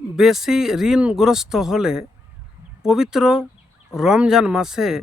বেশি ঋণগ্রস্ত হলে পবিত্র রমজান মাসে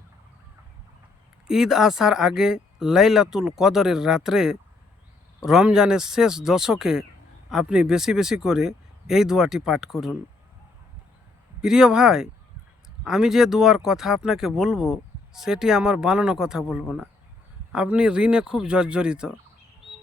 ঈদ আসার আগে লাইলাতুল কদরের রাত্রে রমজানের শেষ দশকে আপনি বেশি বেশি করে এই দোয়াটি পাঠ করুন। প্রিয় ভাই, আমি যে দোয়ার কথা আপনাকে বলব, সেটি আমার বানানো কথা বলব না। আপনি ঋণে খুব জর্জরিত,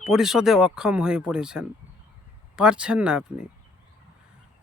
পরিশোধে অক্ষম হয়ে পড়েছেন। পারছেন না আপনি।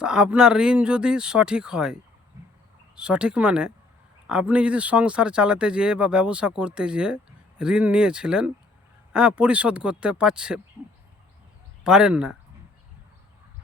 তো আপনার ঋণ যদি সঠিক হয়, সঠিক মানে আপনি যদি সংসার চালাতে যেয়ে বা ব্যবসা করতে যেয়ে ঋণ নিয়েছিলেন হ্যাঁ পরিশোধ করতে পারছে, পারেন না।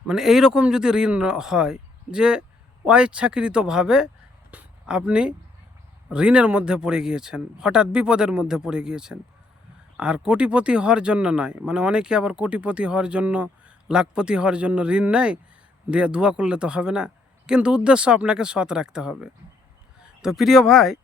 মানে এই রকম যদি ঋণ হয় যে অইচ্ছাকৃতভাবে আপনি ঋণের মধ্যে পড়ে গিয়েছেন, হঠাৎ বিপদের মধ্যে পড়ে গিয়েছেন, আর কোটিপতি হওয়ার জন্য নয় মানে অনেকে আবার কোটিপতি হওয়ার জন্য, লাখপতি হওয়ার জন্য ঋণ নেয় দিয়ে দোয়া করলে তো হবে না। কিন্তু উদ্দেশ্য আপনাকে সৎ রাখতে হবে। তো প্রিয় ভাই,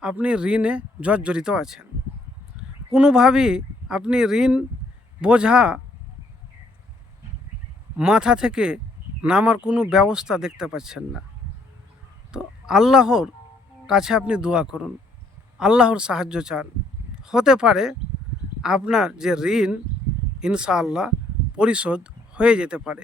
আপনি ঋণে জর্জরিত আছেন। কোনোভাবেই আপনি ঋণ বোঝা মাথা থেকে নামার কোনো ব্যবস্থা দেখতে পাচ্ছেন না। তো আল্লাহর কাছে আপনি দোয়া করুন। আল্লাহর সাহায্য চান। হতে পারে আপনার যে ঋণ ইনশাআল্লাহ পরিশোধ হয়ে যেতে পারে।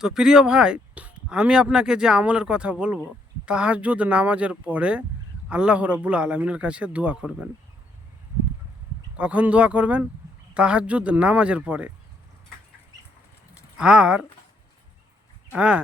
তো প্রিয় ভাই, আমি আপনাকে যে আমলের কথা বলব তাহাজুদ নামাজের পরে আল্লাহ রব্বুল আলমিনের কাছে দোয়া করবেন। কখন দোয়া করবেন? তাহাজুদ নামাজের পরে। আর হ্যাঁ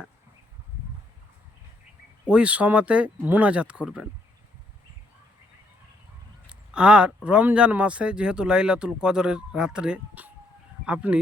ওই সমাতে মোনাজাত করবেন। আর রমজান মাসে যেহেতু লাইলাতুল কদরের রাত্রে আপনি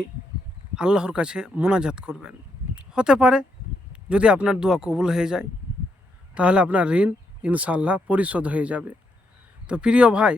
আল্লাহর কাছে মোনাজাত করবেন। হতে পারে। যদি আপনার দোয়া কবুল হয়ে যায়, তাহলে আপনার ঋণ ইনশাল্লাহ পরিশোধ হয়ে যাবে। তো প্রিয় ভাই,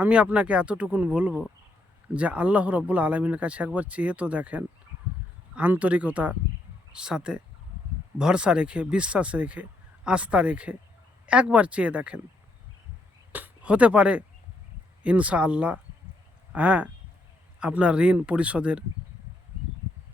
আমি আপনাকে এতটুকুন বলব যে আল্লাহ রব্বুল আলমিনের কাছে একবার চেয়ে তো দেখেন আন্তরিকতার সাথে, ভরসা রেখে, বিশ্বাস রেখে, আস্থা রেখে একবার চেয়ে দেখেন। হতে পারে ইনশা আল্লাহ হ্যাঁ আপনার ঋণ পরিশোধের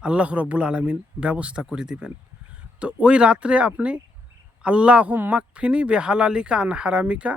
আল্লাহ রব্বুল আলমিন ব্যবস্থা করে দিবেন। তো ওই রাত্রে আপনি আল্লাহ মাকফিনি বে হালালিকা আন হারামিকা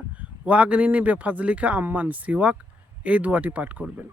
ওয়াগনিনি বে ফাজলিকা আম্মান সিওয়াক, এই দোয়াটি পাঠ করবেন।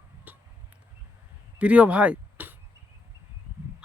প্রিয় ভাই,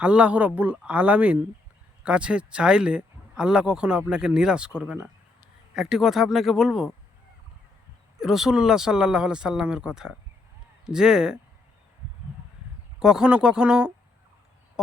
আল্লাহ রব্বুল আলামিন কাছে চাইলে আল্লাহ কখনো আপনাকে নিরাশ করবে না। একটি কথা আপনাকে বলব রসুল্লাহ সাল্লাহ সাল্লামের কথা, যে কখনো কখনো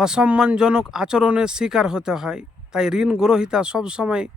অসম্মানজনক আচরণের শিকার হতে হয়। তাই ঋণ গ্রহিতা সবসময়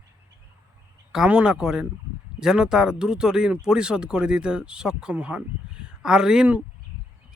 কামনা করেন যেন তার দ্রুত ঋণ পরিশোধ করে দিতে সক্ষম হন। আর ঋণ,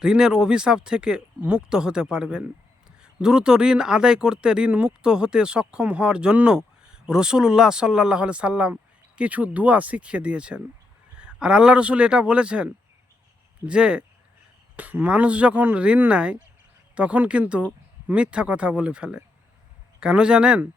ঋণের অভিশাপ থেকে মুক্ত হতে পারবেন। দ্রুত ঋণ আদায় করতে ঋণ মুক্ত হতে সক্ষম হওয়ার জন্য রসুল্লাহ সাল্লাহ সাল্লাম কিছু দোয়া শিখিয়ে দিয়েছেন। আর আল্লাহ রসুল এটা বলেছেন যে, মানুষ যখন ঋণ নেয়, তখন কিন্তু মিথ্যা কথা বলে ফেলে। কেন জানেন?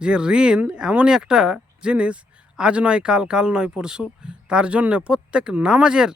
যে ঋণ এমনই একটা জিনিস, আজ নয়, কাল কাল নয়, পরশু, তার জন্য প্রত্যেক নামাজের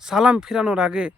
সালাম ফিরানোর আগে,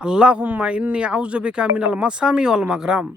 আল্লাহুম্মা ইন্নি আউজবিকা মিনাল মাসামি অল মাগরাম।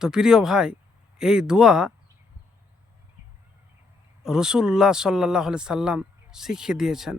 তো প্রিয় ভাই, এই দোয়া রসুল্লাহ সাল্লাহ সাল্লাম শিখিয়ে দিয়েছেন।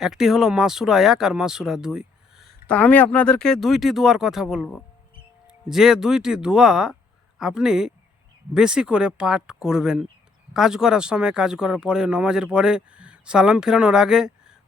একটি হলো মাসুরা এক আর মাসুরা দুই। তা আমি আপনাদেরকে দুইটি দোয়ার কথা বলব। যে দুইটি দোয়া আপনি বেশি করে পাঠ করবেন। কাজ করার সময়, কাজ করার পরে, নমাজের পরে সালাম ফেরানোর আগে,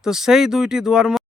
তো সেই দুইটি দোয়ার